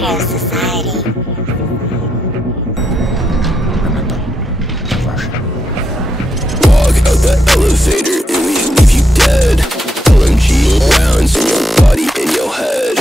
Chaos Society. Walk out the elevator and we leave you dead LMG rounds in your body in your head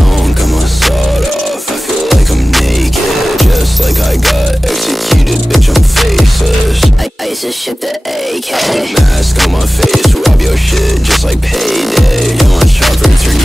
Don't got my sawed off, I feel like I'm naked Just like I got executed, bitch I'm faceless I, I just shit the AK Mask on my face, rob your shit just like payday You want chopper turn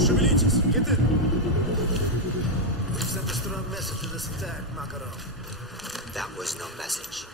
шевелитесь, get in. We sent a strong message to this attack, Makarov. That was no message.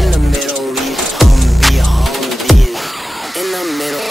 In the Middle East, Humvee, Humvees. In the Middle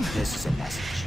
This is a message.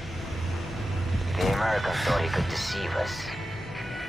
The Americans thought he could deceive us.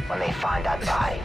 When they find that body,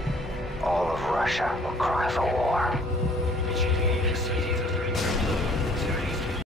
all of Russia will cry for war.